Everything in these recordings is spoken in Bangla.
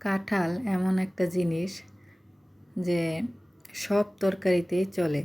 কাঁঠাল এমন একটা জিনিস যে সব তরকারিতেই চলে।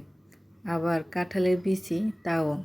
আবার কাঁঠালের বিচি তাও।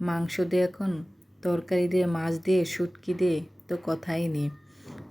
মাংস দিয়ে এখন তরকারি দিয়ে, মাছ দিয়ে, শুটকি দিয়ে তো কথাই নেই।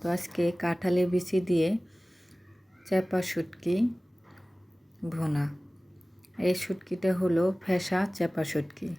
তো আজকে কাঁঠালের বিচি দিয়ে চাপা শুটকি ভোনা। এই শুটকিটা হলো ফেসা চাপা শুটকি।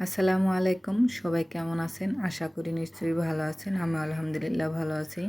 আসসালামু আলাইকুম, সবাই কেমন আছেন? আশা করি নিশ্চয়ই ভালো আছেন। আমি আলহামদুলিল্লাহ ভালো আছি।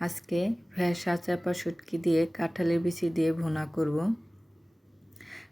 আজকে ফ্যাসা চাপা, শুটকি দিয়ে কাঁঠালের বিচি দিয়ে ভুনা করব।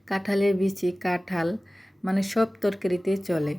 কাঁঠালের বিচি, কাঁঠাল মানে সব তরকারিতেই চলে।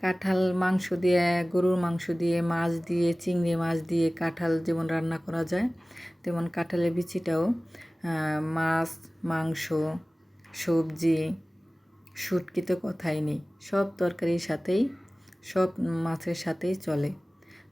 কাঁঠাল মাংস দিয়ে, গরুর মাংস দিয়ে, মাছ দিয়ে, চিংড়ি মাছ দিয়ে কাঁঠাল যেমন রান্না করা যায়, তেমন কাঁঠালের বিচিটাও মাছ, মাংস, সবজি, শুটকি তো কথাই নেই, সব তরকারির সাথেই, সব মাছের সাথেই চলে।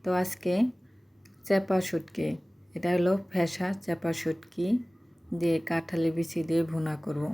তো আজকে চাপা শুটকি। এটা হলো ফ্যাসা চাপা শুটকি দিয়ে কাঁঠালি বিচি দিয়ে ভুনা করব।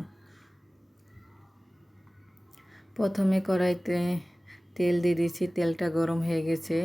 প্রথমে কড়াইতে তেল দিয়ে দিয়েছি, তেলটা গরম হয়ে গেছে।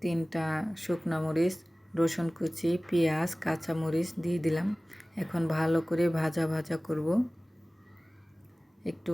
তিনটা শুকনা মরিচ, রসুন কুচি, পেঁয়াজ কাঁচামরিচ দিয়ে দিলাম। এখন ভালো করে ভাজা ভাজা করব। একটু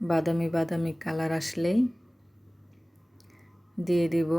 বাদামি বাদামি কালার আসলেই দিয়ে দিব।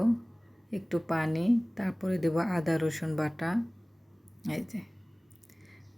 একটু পানি, তারপরে দেব আদা, রসুন বাটা। এই যে,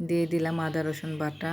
দিয়ে দিলাম আদা, রসুন বাটা।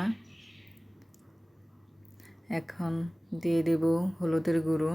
এখন দিয়ে দেব হলুদের গুঁড়ো।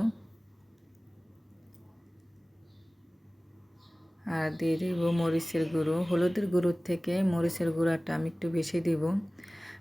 আর দিয়ে দেব মরিচের গুঁড়ো। হলুদের গুঁড়োর থেকে মরিচের গুঁড়াটা আমি একটু বেশি দেব।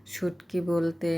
শুটকি বলতে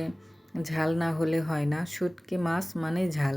ঝাল না হলে হয় না। শুটকি মাছ মানে ঝাল।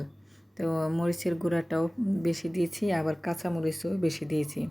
তো মরিচের গুঁড়াটাও বেশি দিয়েছি, আবার কাঁচা মরিচও বেশি দিয়েছি।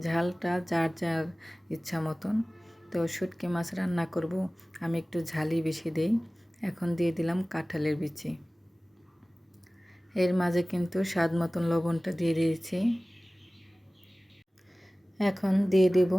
ঝালটা যার যার ইচ্ছা মতন। তো শুটকি মাছ রান্না করব, আমি একটু ঝালই বেশি দেই। এখন দিয়ে দিলাম কাঁঠালের বিচি। এর মাঝে কিন্তু স্বাদ মতন লবণটা দিয়ে দিয়েছি। এখন দিয়ে দেব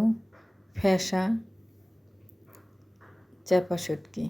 ফ্যাসা চাপা শুটকি।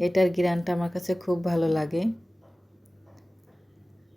এটার গ্রানটা আমার কাছে খুব ভালো লাগে।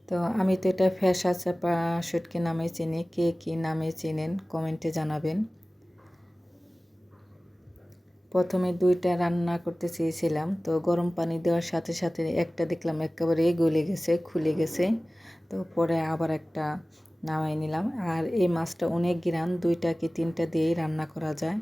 তো আমি তো এটা ফ্যাসা চাপা শুটকি নামে চিনি, কে কী নামে চিনেন কমেন্টে জানাবেন। প্রথমে দুইটা রান্না করতে চেয়েছিলাম, তো গরম পানি দেওয়ার সাথে সাথে একটা দেখলাম একেবারে গলে গেছে, খুলে গেছে, তো পরে আবার একটা নামাই নিলাম। আর এই মাছটা অনেক গ্রান, দুইটা কি তিনটা দিয়েই রান্না করা যায়।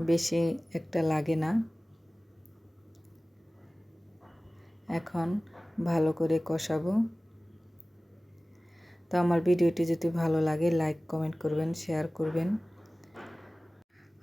বেশি একটা লাগে না। এখন ভালো করে কষাবো। তো আমার ভিডিওটি যদি ভালো লাগে লাইক কমেন্ট করবেন শেয়ার করবেন।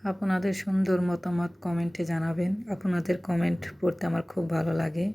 আপনাদের সুন্দর মতামত কমেন্টে জানাবেন। আপনাদের কমেন্ট পড়তে আমার খুব ভালো লাগে।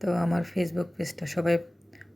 তো আমার ফেসবুক পেজটা সবাই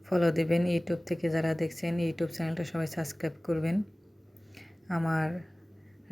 ফলো দেবেন। ইউটিউব থেকে যারা দেখছেন ইউটিউব চ্যানেলটা সবাই সাবস্ক্রাইব করবেন। আমার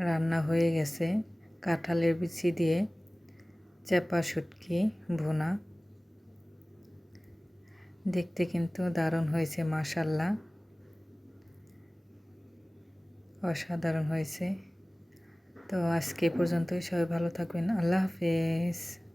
রান্না হয়ে গেছে। কাঁঠালের বিচি দিয়ে চাপা শুটকি ভুনা। দেখতে কিন্তু দারুণ হয়েছে, মাশাল্লাহ। অসাধারণ হয়েছে। তো আজকে পর্যন্তই। সবাই ভালো থাকবেন। আল্লাহ হাফেজ।